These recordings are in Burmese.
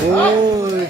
โอ้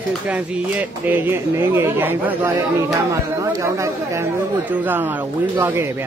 คือการစီရဲ့တဲချင်းအနေငယ်ရိုင်ဖက်သွားတဲ့အနေထားမှာဆိုတော့ကျောင်းတိုက်ကံမျိုးကိုစူးစမ်းမှာတော့ဝင်းသွားခဲ့တယ်ဗျ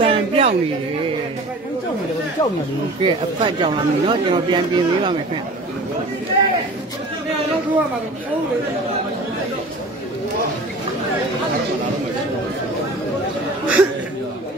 တန်ပြောက်နေတယ်ကြောက်နေတယ်ကြောက်နေတယ်ကဲအဖက်ကြောင်လာပြီเนาะကျွန်တော်ပြန်ပြင်ပေးပါမယ်ခင်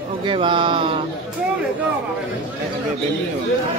โอเคပါ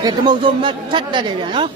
ကဲတမုံစုံမတ်ထက်တက်တယ်ဗျာနော်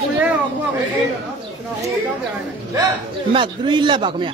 ကိုရဲအောင်ဘုရားကိုကျွန်တော်ဟိုကြောင်းပြရတယ်မတ်3လက်ပါခင်ဗျ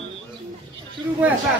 သူတို့ကစတယ်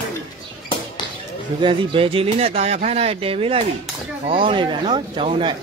ဒီကန်စီဘယ်ချိန်လေးနဲ့တာယာဖမ်းထားတဲ့တဲပေးလိုက်ပြီဟောနေဗျာနော်ကျောင်းတိုက်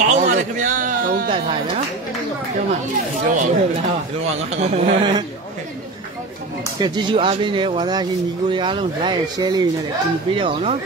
ကောင်းပါလေခင်ဗျာသုံးသက်ထားရဗျာကျောင်းမှာပြောပါဦးလာပါဒီလိုကငါငါ ကဲကြည့်ကြည့်အားပေးနေဝါသားရှင်ညီကိုတွေအားလုံး like share လေးနဲ့လည်းကြည့်ပေးကြအောင်နော်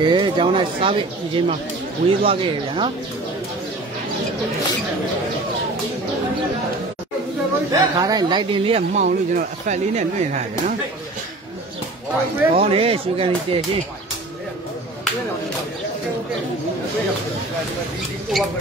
ကဲကျောင်းတိုက်စားပြီဒီချိန်မှာဝေးသွားခဲ့ရဗျာနော်ခါတိုင်း lighting လေးကမှောင်လို့ကျွန်တော် effect လေးနဲ့လွှင့်ထားတယ်နော်ဟောနေရှူကန်ဒီတဲရှင်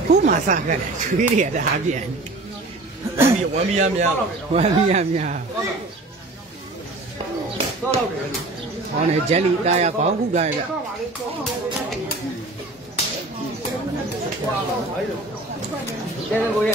ခုမှစားခဲ့တယ်ချွေးတွေကတအားပြန် ဒီဝမ်းမီယာများပါဝမ်းမြမြဟောနေဂျယ်လီတာယာဘောင်းခုတာရဗျ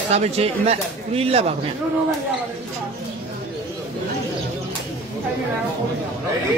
စာပချေအမတ်3လက်ပါခင်ဗျအဲ့ဒီ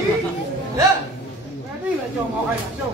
လည်းကြော င်းမောင်းခိုင်းတာကြောက်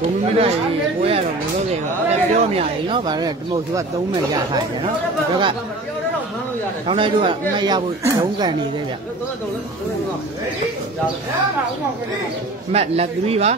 ဘုံမမနဲ့ပွဲရတော့မလုပ်ခဲ့တော့အဲ့ပြောမြရည်နော်ဗါရဲတမုတ်သူက3မဲ့ရထားတယ်နော်ဒါကတောင်းလိုက်တို့ကအမတ်ရဖို့ဒုံးကန်နေသေးဗျမတ်လက်3ပါ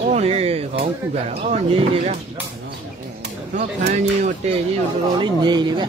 အော်နေခေါင်းခုတာအော်ငြိမ်နေဗျနော်ဖမ်းခြင်းရောတဲခြင်းရောတော်တော်လေးငြိမ်နေဗျ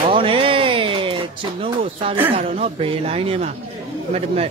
ဟောနေ ချစ်လုံးကိုစားပြတာတော့နော်ဘယ်လိုင်းထဲမှာမတ်တမတ်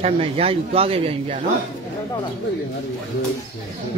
ထပ်မရယူသွားခဲ့ပြန်ပြီဗျာနော်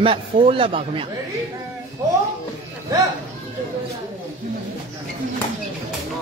မတ်4လက်ပါခင်ဗျ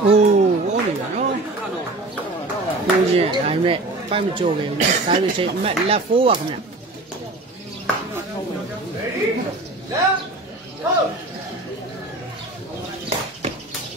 အိုးဟောနေပါနော်ကိုချင်းဒါပေမဲ့ပိုက်မကြော်ခဲ့ဘူးစားပြချိန်မတ်လက်4ပါခင်ဗျ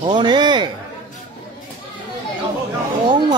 ဟောနေ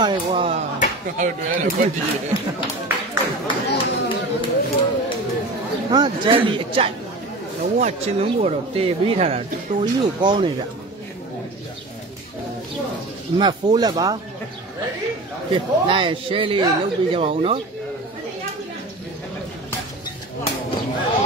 ဟောမှာလေကွာဟုတ်တယ်တော့ပတ်တီးဟာဂျယ်လီအကြိုက်လုံးဝချင်းလုံးပေါ်တော့တည်ပေးထားတာတော်ကြီးကိုကောင်းနေဗျအမတ်4လက်ပါကဲလိုက် share လေးလုပ်ပေးကြပါဦးနော်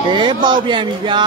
ဘဲပေါက်ပြန်ပြီဗျာ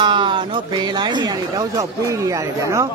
နော်ဘယ်လိုင်းနေရာတွေတောက်လျှောက်ပေးနေရတယ်ဗျာနော်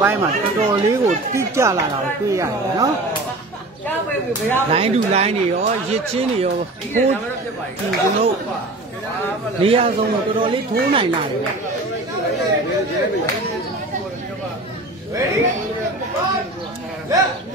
ပိုင်းမှာတော်တော်လေးကိုတိကျလာတာကိုတွေ့ရတယ်ဗျာနော် လိုင်းတူလိုင်းတွေရောရစ်ချင်းတွေရောဖိုးဒီကျွန်တော်နေရာဆုံးတော့တော်တော်လေးထိုးနိုင်လာတယ်ဗျ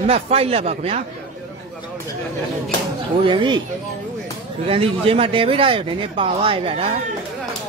မက်5လက်ပါခင်ဗျာဟိုပြန်ပြီဒီကန်ဒီဒီချိန်မှာတဲပေးထားရနည်းနည်းပါသွားရဗျာဒါ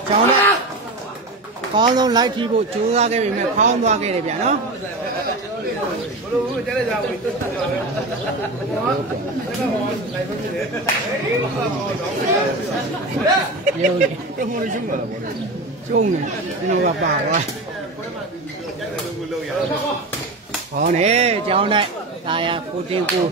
ကျောင်းနဲ့ကောင်းဆုံးလိုက်ထီဖို့ကြိုးစားခဲ့ပေမဲ့ဖောင်းသွားခဲ့တယ်ဗျာနော်ဘ လို့ဘူးကျတဲ့ကြောင်ပြီးရုံးနေဘယ်မှာရှုံးလာတာဗောလေကျုံနေကျွန်တော်ကပါသွားဟောနေကျောင်းနဲ့တာယာကိုတင်ကို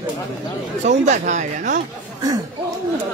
သုံးသက်ထားရဗျာနော်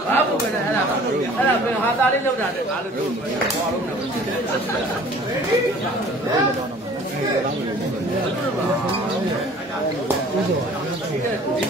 ဘာပုံပဲလဲအဲ့ဒါအဲ့ဒါဘယ်ဟာသားလေးလောက်တာလဲငါလို့တို့ဟောလုံးတ ယ်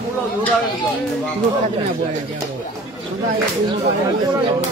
သူတို့ဖတ်တဲ့ပွဲနဲ့ကြောက်တော့သူကရဲ့ဦးမပါတဲ့ကိုယ်ကို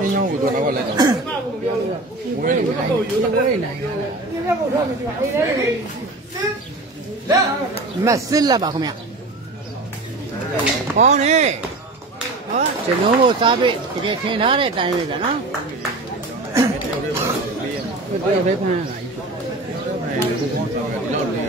အင်းရောကိုတော့တော့လိုက်တော့ဝဲလို့ရိုးရိုးနေနိုင်ဒီဘက်ကိုထုတ်ပြီးဒီမှာအေးလေးမက်စစ်လက်ပါခင်ဗျဟောနေနော်ကျွန်တော်တို့စားပိတ်တကယ်ထင်ထားတဲ့အတိုင်းပဲဗျာနော်ဘယ်ပဲဖမ်းရတာကြီး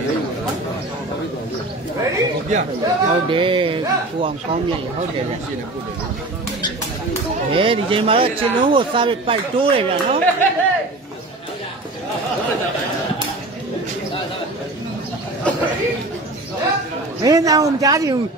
ပြ ဟုတ်တယ်ကိုအောင်ကောင်းမြတ်ရဟုတ်တယ်ဗျရှင်းနေပို့တယ်အဲဒီချိန်မှာတော့ချင်လုံးကိုစားပြီးပိုက်တိုးတယ်ဗျနော်မင်းတောင်မကြားကြည့်ဘူး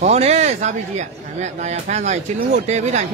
ခေါင်းနဲ့စားပြီးကြည့်ရဒါပေမဲ့တာယာဖမ်းသွားရင်ချင်လုံးကိုတဲပေးတိုင်း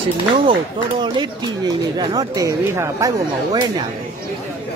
ချင်လုံးကိုတော်တော်လေးတည်နေနေဗျနော်တဲပေးထားပိုက်ပေါ်မှာဝဲနေတယ်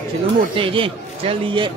ချင်လုံးကိုတဲချင်းဂျယ်လီရဲ့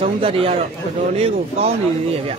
သုံးသက်တွေကတော့တော်တော်လေးကိုကောင်းနေသေးရဲ့ဗျ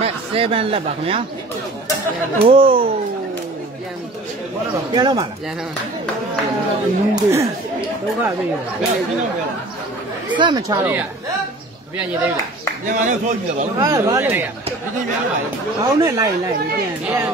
မက်7လက်ပါခင်ဗျာโอ้ပြန်ပြန်တော့မလားပြန်တော့နုံးတို့ဒုက္ခပေးရဘယ်လိုဖြစ်တော့မလဲစက်မချတော့ ပြန်ရည်သေးလား မြန်မာနဲ့ထိုးကြည့်တယ်ဗော ဟာဘာလဲ ဒီချင်းပြန်ပါလေ ခေါင်းနဲ့လိုက်လိုက်ပြန်ပြန်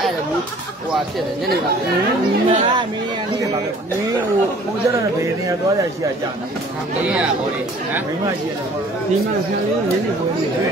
အဲ့ဒါမျိုးဟိုဟာဖြစ်တယ်ညနေက ဒီမှာမင်းရလေးမင်းဟို ဟိုကျတော့ဘယ်နေရာသွားရရှိရကြာနေ အေးရဟိုလေဟမ် မိမရှိရတယ် ဒီမှာဆံလေးနည်းနည်းပေါ်နေတယ်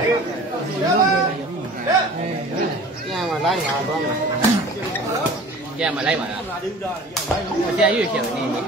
ပြန်มาလိုက်မှာတော့မှာပြန်มาလိုက်ပါလားအကြရွေ့ဖြစ်နေနေ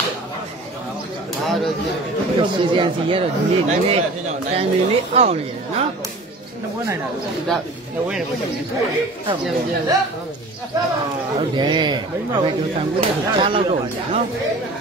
ဟာတော့ပြန်စီစီအန်စီရတော့ဒီနေ့နည်းနည်းတန်ပင်လေးအောက်နေတယ်နော်နှစ်ပွဲနိုင်တာဒါဝဲနေပေါ့ပြန်ပြန်ဟုတ်တယ်ဘယ်လိုတန်ကိုလဲချားလောက်တော့ဗျာနော်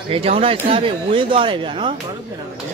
ဘယ်ကြောင်တိုင်းစားပြီးဝေးသွားတယ်ဗျာနော်ဒီ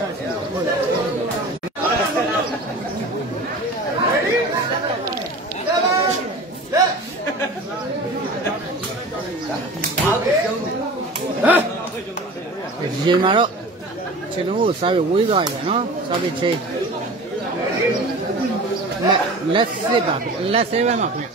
ချိန်မှာတော့ခြေလုံးကိုစားပြီးဝေးသွားပြီဗျာနော်စားပြီးချိန်လက်လက်စစ်ပါလက်ဆဲပဲမှာခင်ဗျ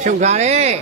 ဖြုတ်ထားတယ်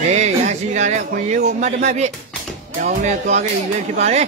ဟေးရရှိလာတဲ့အခွင့်အရေးကိုအမှတ်တမဲ့ဖြစ်ကြောင်းလဲသွားခဲ့ပြီပဲဖြစ်ပါတယ်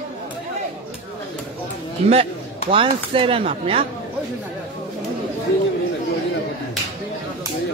မက်17မှာခင်ဗျာ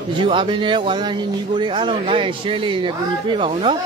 ဒီယူအပင်းနဲ့ဝါသရှင်ညီကိုတွေအားလုံး like and share လေးနဲ့ကူညီပေးပါအောင်နော်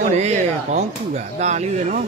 ဟုတ်တယ်ခေါင်းခုတာအตาလေးပဲနော်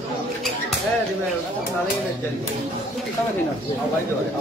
အဲဒီမဲ့နားလေးနဲ့ကြက်တောင်းနေတာအောက်ပိုင်းကျော်တယ်အေ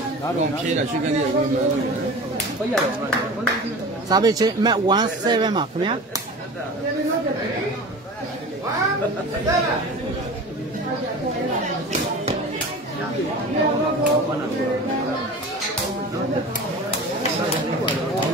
ာ က်ပိုင်းကျော်ဟမ်ခွေးစေဟာအဲ့ဒီမှာဒါတော့ဖြေးတာရွှေကန်ကြီးဝင်မယ်ဖိတ်ရတော့စာပေချင်းအမက်17မှာခင်ဗျာ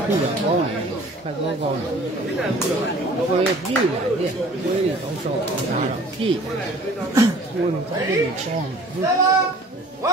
ခုတော့ကော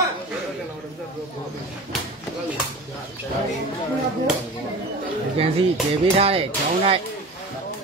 င်းတယ်ဖက်ကောကောင်းတယ်ကိုယ်ပြည့်တယ်ကိုယ်ကြီးကောင်းတော့ဒါတော့ပြည့်ကိုယ်တော့ပြည့်ကောင်းတယ်ဒီကန်စီကျေပေးထားတဲ့ကျောင်းလိုက်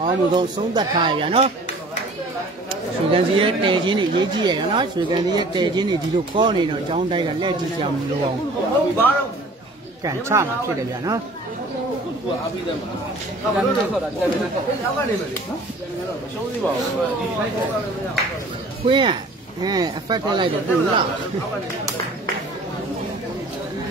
အောင်မှုဆုံးသုံးသက်ထားရပြန်နော်ရွှေကန်စီရဲ့တဲချင်းတွေရေးကြည့်ရရနော်ရွှေကန်စီရဲ့တဲချင်းတွေဒီလိုကောနေတော့ကျောင်းတိုက်ကလက်ကြည့်ကြမလို့အောင်ဘာတော့ကန်ချမှာဖြစ်တယ်ဗျာနော်အားပြီးတယ်မှာဒါလည်းတော့တာတယ်လည်းတော့အောက်ကနေမယ်လေနော်မရှုံးသေးပါဘူးဒီလိုက်တော့ခွင်းရ အဲ effect ထည့်လိုက်တော့ဘူးလား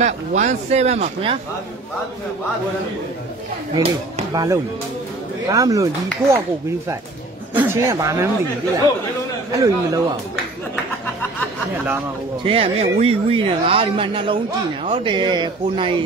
မက်17မှာခင်ဗျာဒီလေးဘာလုပ်လဲဘာမလို့ဒီကိုယ့်အကိုဂရုစိုက်ချင်းကဘာမှမသိဘူးတိလားအဲ့လိုကြီးမလုပ်အောင်ညလာမှာဟိုချင်းကမင်းဝီဝီနဲ့ငါဒီမှာနှလုံးကြည့်နေဟုတ်တယ်ကိုနိုင်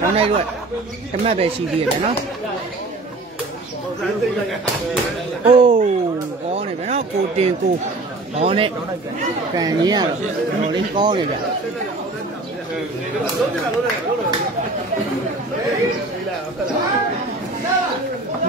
ကောင်းနိုင်တော့တမက်ပဲရှိသေးတယ်ဗျနော် အိုးကောင်းနေဗျနော်ကိုတင်ကိုဟောနဲ့ကန်ကြီးကတော့တော်လေးကောင်းနေဗျ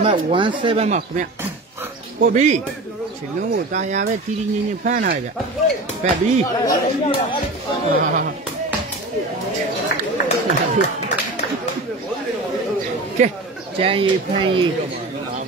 မတ်17မှာခင်ဗျပို့ပြီချင်းလုံးကိုတာယာပဲတီတီငင်းငင်းဖမ်းလာတယ်ဗျဖက်ပြီကဲကြမ်းရီဖမ်းရီ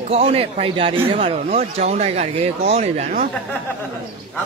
ကောင်းတဲ့ဖိုက်တာတွေထဲမှာတော့နော်ကြောင်းတိုက်ကတကယ်ကောင်းနေဗျာနော်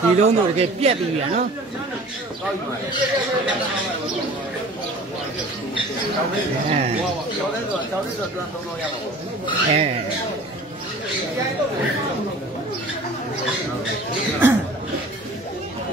ဒီလုံးတော့တကယ်ပြက်ပြီဗျာနော်အဲ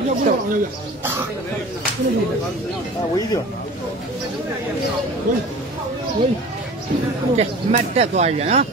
အဲတော့အဝေးကြောဝေးဝေးကဲမတ်တက်သွားပြီနော်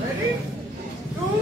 နော်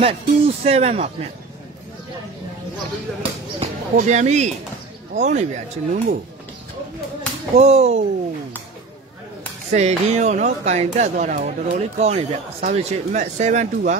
မတ်27မှာခင်ဗျကိုပြန်ပြီဟောနေဗျာချင်လုံးမို့ဟိုးဆယ်ချင်းရောနော်ကင်တက်သွားတာဟောတော်တော်လေးကောင်းနေဗျစာပေချေမတ်72ပါ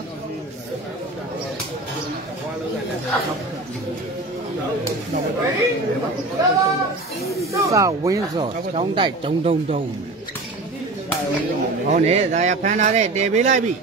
စဝင်းစောတောင်းတိုက်ဒုံဒုံဒုံဟောနေဒါရဖမ်းထားတဲ့တဲပေးလိုက်ပြီ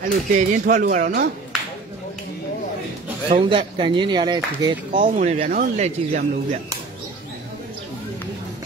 အဲ့လိုတဲချင်းထွက်လို့ရတော့နော်သုံးသက်ကန်ချင်းတွေကလည်းတကယ်ကောင်းမွန်နေဗျာနော်လက်ကြည့်စရာမလိုဘူးဗျ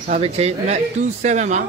စာပေချေမတ်27မှာ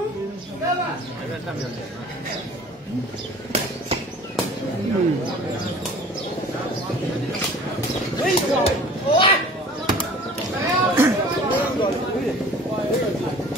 อืม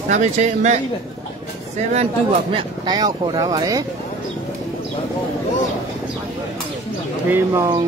ဒါပေချင်းအမက်72ပါခင်ဗျတိုင်းအောင်ခေါ်ထားပါတယ် ဖေးမောင်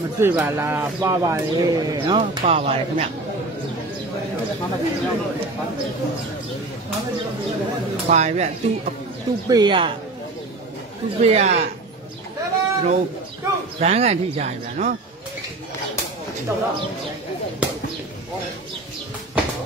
မတွေ့ပါလားပါပါတယ်နော်ပါပါတယ်ခင်ဗျပါဗျသူသူပေးရသူပေးရတော့ဗန်းကန်ထိကြရဗျနော်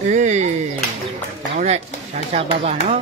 အေးခေါင်းလိုက်ရှာရှာပါပါနော်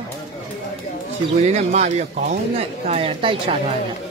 စီဝင်လေးနဲ့မပြီးတော့ခေါင်းနဲ့ကာရတိုက်ချထားတယ်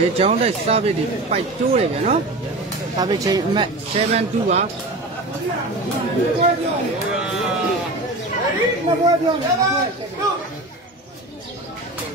ဒီကြောင်းတဲ့စာပစ်ဒီပိုက်တိုးတယ်ဗျာနော်စာပစ်ချိန်အမှတ်72ပါ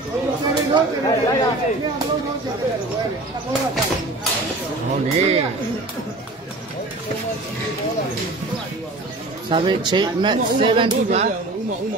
ဟုတ်လေစာပေချိန်မက်70ပါဥမဥမ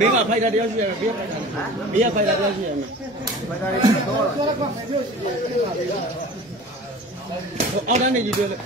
ဘေးကဖိုက်တာတယောက်ရှိရတယ်ဘေးကဖိုက်တာဘေးကဖိုက်တာတယောက်ရှိရမယ်ဖိုက်တာတွေတော့ အောက်တန်းနေကြီးတွေ့လို့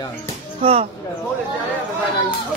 ရဟာ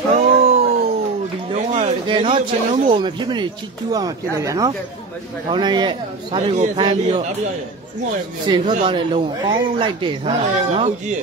ဟိုးဒီလုံးကတော့တကယ်တော့ချင်းလုံးမို့မဖြစ်မနေချီကျူးရမှာဖြစ်တယ်ဗျာနော်ခေါင်းနဲ့ရဲ့စားတွေကိုဖမ်းပြီးတော့နောက်တစ်ယောက်ရဥမောရစင်ထွက်သွားတဲ့လုံးကိုကောင်းလိုက်တယ်ဟာနော်အုပ်ကြီး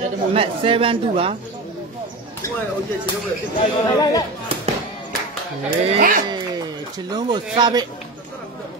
ရတမမက်72ပါဟေးချလုံးကိုစားပိ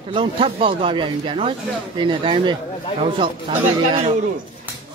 တလုံးထပ်ပေါက်သွားပြန်ပြီဗျာနော်ဒီနေ့တိုင်းပဲတောက်လျှောက်စားပိတွေကတော့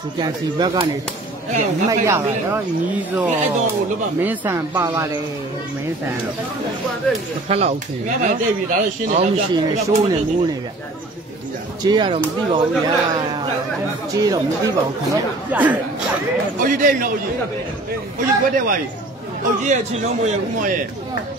သူကန်စီဘက်ကနေမှတ်ရပါတော့ညီးစောမင်းဆန်ပါပါတယ်မင်းဆန်တော့တစ်ခါလောက်ဆင်ငါနော်ပဲတိတ်ပြီဒါတော့ရှင်းနေအောင်းရှင်နေရှိုးနေငိုးနေဗျကြေးရတော့မသိပါဘူးဗျာကြေးတော့မသိပါဘူးခင်ဗျအုပ်ကြီးတိတ်ပြီနော်အုပ်ကြီးအုပ်ကြီးကွက်တဲ့သွားပြီ အုပ်ကြီးရဲ့ချင်းလုံးမိုးရဲ့ဥမောရဲ့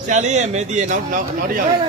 ဆရာလေးရဲ့မဲတီရဲ့နောက်နောက်နောက်တစ်ယောက်ရဲ့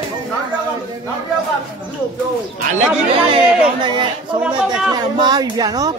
အာလက်ကြီးဒီပဲလေကောင်းတဲ့ရဲ့ဆုံးသက်တဲ့ခင်ဗျာမားပြီဗျာနော်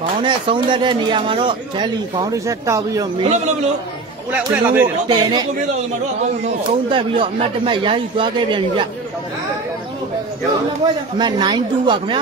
ခေါင်းနဲ့ဆုံးသက်တဲ့နေရာမှာတော့ဂျယ်လီခေါင်းတစ်ချက်တောက်ပြီးတော့မဘင်းလို့ဘလို့ဘလို့ဦးလိုက်ဦးလိုက်လာပဲကိုမေးတော့ဒီမှာတော့အကုန်လုံးဆုံးသက်ပြီးတော့အမတ်တမတ်ရာယူသွားခဲ့ပြန်ပြီဗျအမတ်92ပါခင်ဗျာ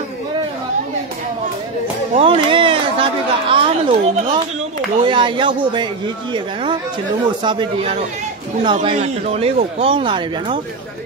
ဟောနေစားပစ်ကအားမလို့နော်လိုရာရောက်ဖို့ပဲအရေးကြီးရဗျာနော်ချင်လို့မို့စားပစ်တွေကတော့ခုနောက်ပိုင်းကတော်တော်လေးကိုကောင်းလာတယ်ဗျာနော်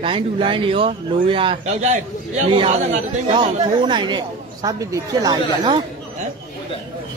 လိုင်းတူလိုင်းတွေရောလိုရာယောက်ျားရဲ့တရားနေပေါ်ရာ55တသိန်းကိုကျောကြောင်းင်းထိုးနိုင်တဲ့စားပစ်တွေဖြစ်လာပြီဗျာနော်ဟမ်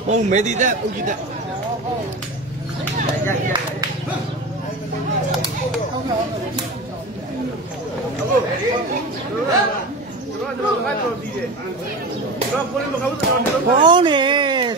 ဘုံမဲတီတဲ့အုပ်ကြီး တဲ့ဘုံနေ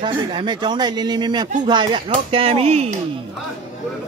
စားပစ်တိုင်းမဲ့ကြောင်းတိုက်လင်းလင်းမြင်းမြန်းခုထားဗျနော်ကံပြီ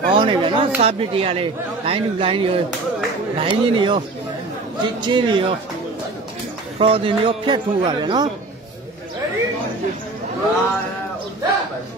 ဟောနေဗျနော်စားပစ်တွေကလည်းလိုင်းလူလိုင်းတွေရောလိုင်းကြီးတွေရောချစ်ချေးတွေရောပရိုတင်တွေရောဖြတ်ထိုးပါဗျနော်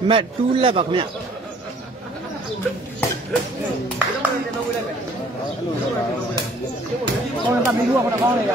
မက်တူးလက်ပါခင်ဗျကောင်းတာမင်းတို့ကတော့ကောင်းနေရ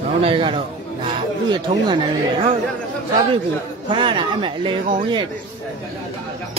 ကျောင်းတိုင်းကတော့ဒါသူ့ရဲ့ထုံးစံတယ်လေနော်စားပြစ်ကိုဖမ်းရတာအဲ့မဲ့အလေကောင်ရဲ့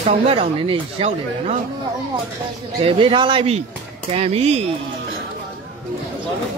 တောင်ဘက်တောင်နည်းနည်းရောက်တယ်ဗျနော်ဒေပေးထားလိုက်ပြီကံပြီ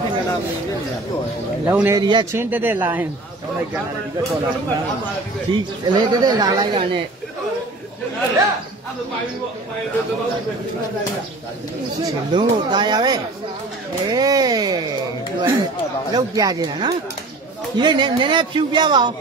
င်္ဂလာမင်းနဲ့ပြောတယ်လုံနေဒီကချင်းတက်တက်လာရင်တော့လိုက်ကန်လာဒီကထွက်လာဒီမှာဒီအလေတက်တက်လာလိုက်တာနဲ့ လုံးကိုตายရပဲအေးသူကလောက်ပြခြင်းလားနော်ဒီနေ့နည်းနည်းဖြူပြပါအောင်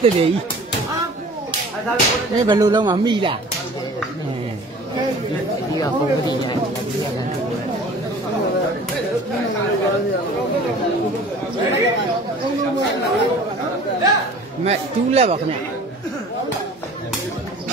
တည်တယ်ကြီးဒီဘယ်လိုလုံးမမိလားဒီကပုံစံကြီး မဲ့တူးလက်ပါခင်ဗျ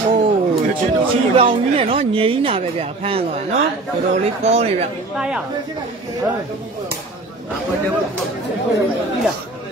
အိုးချီပေါင်ကြီးနဲ့နော်ငိမ့်တာပဲဗျဖမ်းသွားနော်တော်တော်လေးကောနေဗျတားရပြီလား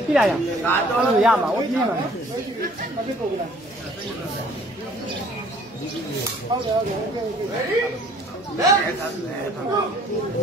ပြီလားရဒါတော့ရမှာဝိပြီမှာ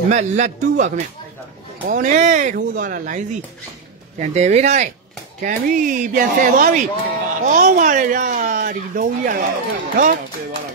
မက်လက်တူးပါခင်ဗျ။ကောင်းနေထိုးသွားတာလိုင်းစီပြန်တယ်ပေးထားတယ်။ ခံပြီးပြန်ဆယ်သွားပြီ။ကောင်းပါလေဗျာဒီလုံးကြီးကတော့နော်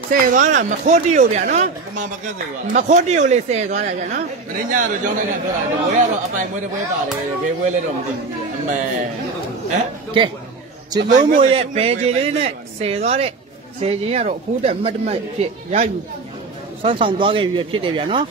ဆယ်သွားတာမခိုးတီကိုဗျာနော်ကမာမကက်စေကွာမခိုးတီကိုလေးဆယ်သွားတာဗျာနော်မင်းညတော့ကျောင်းတိုင်းကပြောတာဘွဲကတော့အပိုင်ပွဲတစ်ပွဲပါတယ်ဘယ်ပွဲလဲတော့မသိဘူးအမေဟမ်ကဲချစ်လုံးမို့ရဲ့ဘယ်ကြီးလေးနဲ့ဆယ်သွားတဲ့ဆယ်ချင်းကတော့အခုတက်မတ်တမတ်ဖြစ်ရယူဆွမ်းဆောင်သွားခဲ့ပြီဖြစ်တယ်ဗျာနော်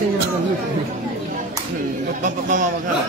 ဆယ်ရတော့ပပပမမကက်လာ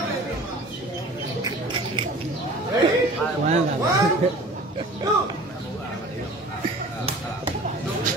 ဝမ်းလာပါ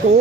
โอ้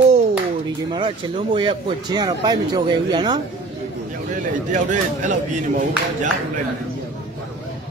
ဒီဒီမှာတော့ချလုံးမို့ရဲ့ပွတ်ချင်းကတော့ပိုက်မကြော်ခဲ့ဘူးဗျာနော်တယောက်တည်းလေတယောက်တည်းအဲ့လိုပြေးနေမှာဟုတ်ကြားထုတ်လိုက်တယ်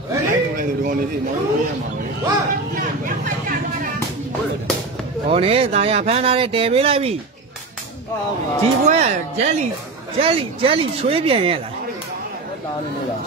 အဲ့ဒါတော့နေစီနောက်ပြေးရမှာပဲဟောနေတာယာဖမ်းထားတဲ့တဲပေးလိုက်ပြီဒီဘွဲကဂျယ်လီ ဂျယ်လီဂျယ်လီချွေးပြန်ရဲ့လားတားနေလား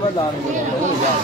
ဘယ်လာနေလဲဘယ်လိုရလဲ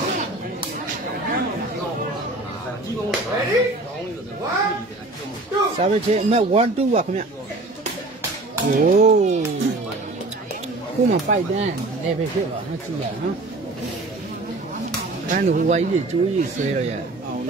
စာပေချင်းအမက်1 2ပါခင်ဗျโอ้ခုမှပိုက်တန်းလေပဲဖြစ်ပါနော်ကြည့်ရနော်ဘန်း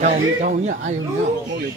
တို့ဟိုဝိုင်းကြီးကျိုးကြီးဆွဲတော့ရတောင်တောင်ကြီးအာယုံနော်ဟုတ်လေ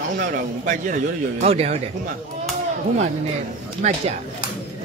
တောင်းတော့တာကိုပိုက်ကျဲတယ်ရောရောရောဟုတ်တယ်ဟုတ်တယ်ခုမှအခုမှနည်းနည်းမှတ်ကြ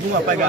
ခုမှပိုက်က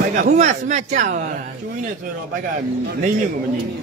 ပိုက်ကအခုမှစမတ်ကြပါလားကျိုးကြီးနဲ့ဆိုတော့ပိုက်ကနေမြင့်ကိုမညီဘူး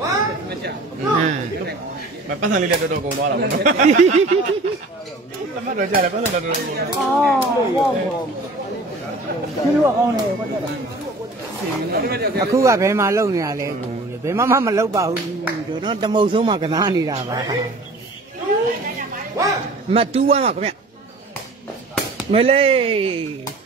ဟမ်မပတ်စံလေးလည်းတော်တော်ကုန်သွားတာပေါ့နော်တမတ်တော့ကြားတယ်ပတ်စံတော်တော်ကုန်သွားအ ခုကဘယ်မှာလုံနေရလဲကိုဘယ်မှမမလုံပါဘူးတို့တော့တမုတ်ဆုံးမှကနားနေတာပါမတူးဝမ်းပါခင်ဗျမလေး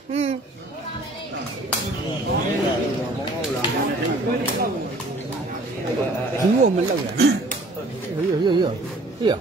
ဟွန်းဘူးကိုမလုံလားရောရောရောရော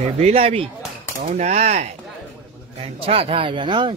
လေပေးလိုက်ပြီကောင်းတယ်ကန်ချထားရပြ န်နော်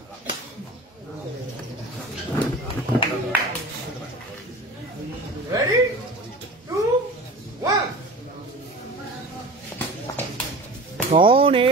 ကောင်းနေ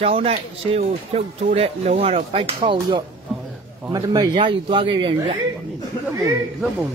ကြောင်းတိုက်ရှေးကိုဖြုတ်ထိုးတဲ့လုံးကတော့ပိုက်ခောက်ရော့မတမက်ရယူသွားခဲ့ပြန်ပြီဗျဇက်ပုံဇက်ပုံ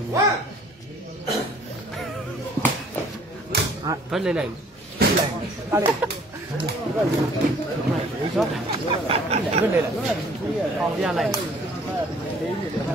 အာဘယ် လေးလိုက်အားလေဘယ်လေးလိုက်အောင်ပြလိုက်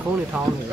ဖုန်းလေးထောင်းနေ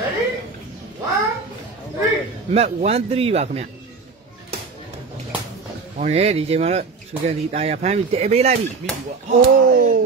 မက်13ပါခင်ဗျဟောနေဒီချိန်မှာတော့ရှူကန်ဒီတာယာဖမ်းပြီးတဲပေးလိုက်ပြီမိပြီပေါ့အိုး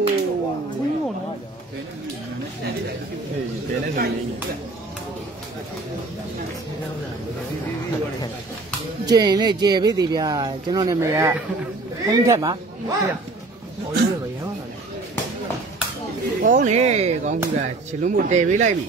ဘယ်နဲ့ဆိုရ ကျင်လေကျေပေးသေးဗျာကျွန်တော်နာမည်ကဖုန်းထက်ပါဟောရိုးပဲရောကောင်းလေကောင်းခုတာချလုံးမို့တဲပေးလိုက်ပြီ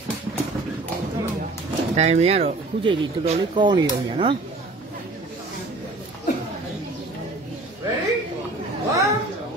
တိုင်မင်းကတော့အခုချိန်ကြီးတော်တော်လေးကောင်းနေတော့ညာနော်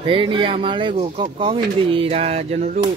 ဘယ်နေရာမှာလဲကိုကောင်းကင်တည်ဒါကျွန်တော်တို့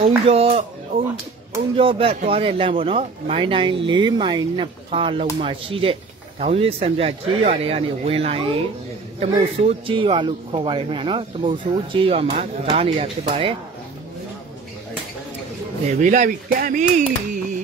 အုံကျော်အုံ အုံကျော်ဘက်သွားတဲ့လမ်းပေါ့နော်မိုင်းတိုင်း၄မိုင်နှစ်ဖာလုံးမှာရှိတဲ့ဒေါင်းရည်စံပြကြေးရွာတွေကနေဝင်လာရင်တမုတ်ဆိုးကြေးရွာလို့ခေါ်ပါတယ်ခင်ဗျာနော်တမုတ်ဆိုးကြေးရွာမှာကစားနေရဖြစ်ပါတယ်အေးဝေးလိုက်ပြီကံပြီ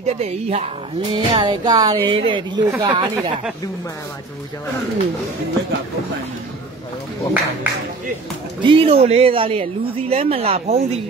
တက်တဲ့ကြီးဟာမြင်ရတယ်ကားတယ်တဲ့ဒီလိုကားနေတာလူမှန်ပါကျွန်တော်ကျွန်တော် ဒီလိုလေးသားလေးကလူစီလည်းမလာဖုံးစီ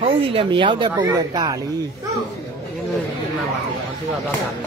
ဖုံးစီလည်းမရောက်တဲ့ပုံနဲ့ကားလေးလူမှန်ပါကျွန်တော်သူကတော့တာပဲ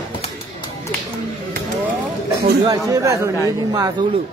ဟိုဒီကရှေးဘက်ဆိုနေဘူးမှာဆိုလို့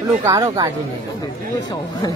ဘလို့ကားတော့ကားချင်းနေတယ်သူ့ဆောင်ဟွန်း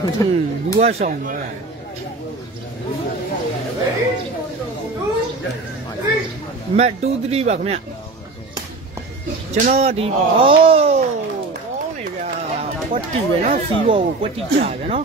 လူကဆောင်တော့တာမတ်2 3ပါခင်ဗျကျွန်တော်ဒီဟိုးကောင်းနေဗျာကွက်တီပဲနော်စီးဘောကိုကွက်တီကြာဗျာနော်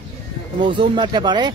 အမို့ဆိုမတ်တက်ပါတယ်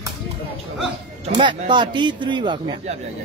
မတ်33ပါခင်ဗျပြပြကြ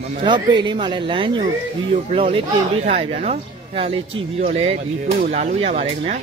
မမကျွန်တော်ပေလေးမှာလဲလမ်းညိုဗီဒီယိုဘလော့လေးတင်ပေးထားရဗျာနော်အဲ့ဒါလေးကြည့်ပြီးတော့လဲဒီကိုလာလို့ရပါတယ်ခင်ဗျာ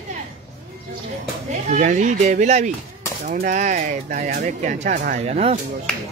ဒီကန်စီတယ်ပေးလိုက်ပြီတောင်းတိုင်းတာယာပဲကန်ချထားရဗျာနော်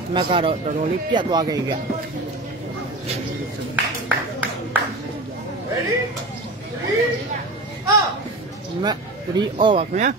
အမတ်ကတော့တော်တော်လေးပြတ်သွားခဲ့ပြီဗျမတ်3 all ပါခင်ဗျာ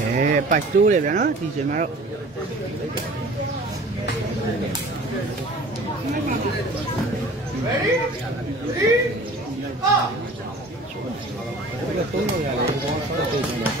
အဲပတ်တိုးတယ်ဗျာနော်ဒီချိန်မှာတော့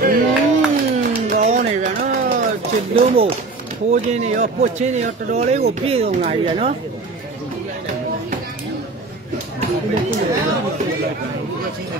อืมကောင်းနေဗျာနော်ချစ်လုံးမို့ဖိုးချင်းတွေရောပွတ်ချင်းတွေရောတော်တော်လေးကိုပြည့်စုံလာပြီဗျာနော်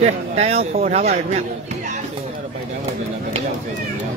ကဲတိုင်းအောင်ခေါ်ထားပါတယ်ခင်ဗျ ပိုက်တန်းဝင်နေတာဘယ်ရောက်စေချင်လဲ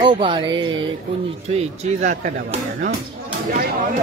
ဟုတ်ပါတယ်ကိုကြီးထွေးကျေးစားခတ်တာပါဗျာနော်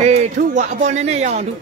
အေးထုကွာအပေါ်နဲ့နဲ့ရအောင်ထု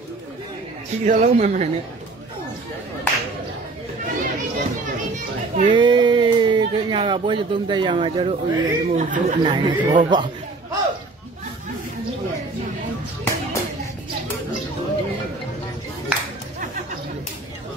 ဒီစလုံးမမှန်နဲ့ေးကညာကပွဲကျသုံးသက်ရမှာကျတို့အိုရဒီမို့သူအနိုင်ဘောပါ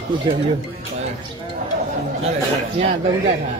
ဒီကြောင်မျိုးနားလေညာသုံးသက်တာ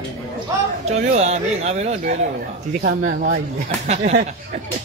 ကျော်မျိုးဟာမင်းငါဘယ်တော့တွဲလို့ဒီတစ်ခါမှန်သွားပြီ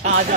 အားကြ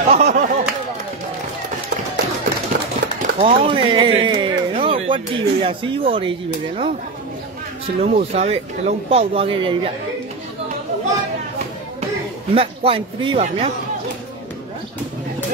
ကောင်းလေနော်ကွက်တီရရစီးဘော်တွေကြီးပဲလေနော်ချလုံးမို့စားပဲတစ်လုံးပေါက်သွားခဲ့ပြန်ပြီဗျမက်ပွိုင်3ပါခင်ဗျာ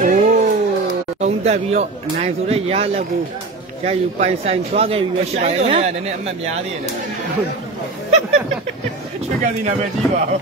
အိုးသုံးသက်ပြီးတော့အနိုင်ဆိုတဲ့ရလက်ကိုရယူပိုင်ဆိုင်သွားခဲ့ပြီပဲရှိရှိပါပါရဲ့ရဲ့နော်နည်းနည်းအမှတ်များသေးတယ် ချွေကဒီနာမည်ကြီးပါဦး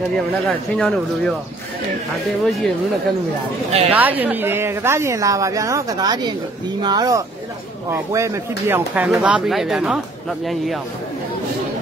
ဒီနေ့မနက်ကချင်းချောင်းတို့ဘယ်လိုပြောအတင်ဖို့ရှိရင်ဘယ်လိုခက်လို့မရဘူးကစားခြင်းမိတယ်ကစားခြင်းလာပါဗျာနော်ကစားခြင်းဒီမှာတော့ဟောပွဲမဖြစ်ပြအောင်ခံစားပေးရဗျာနော်တော့ပြန်ရေးအောင်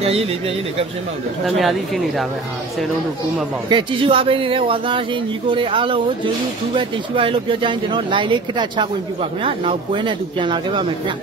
ပြန်ရေးလေပြန်ရေးလေကပ်ရှင်မောက်တယ်တမယာသီးဖြစ်နေတာပဲဟာဆယ်လုံးတို့ကူးမပေါ့ကဲကြည့်ရှုအားပေးနေတဲ့ဝါသနာရှင်ညီကိုတွေအားလုံးကိုကျေးဇူးထူးပဲတင်ရှိပါရလို့ပြောကြရင်ကျွန်တော် live လေးခਿੱတချခွင့်ပြုပါခင်ဗျာနောက်ပွဲနဲ့သူပြန်လာခဲ့ပါမယ်ခင်ဗျာ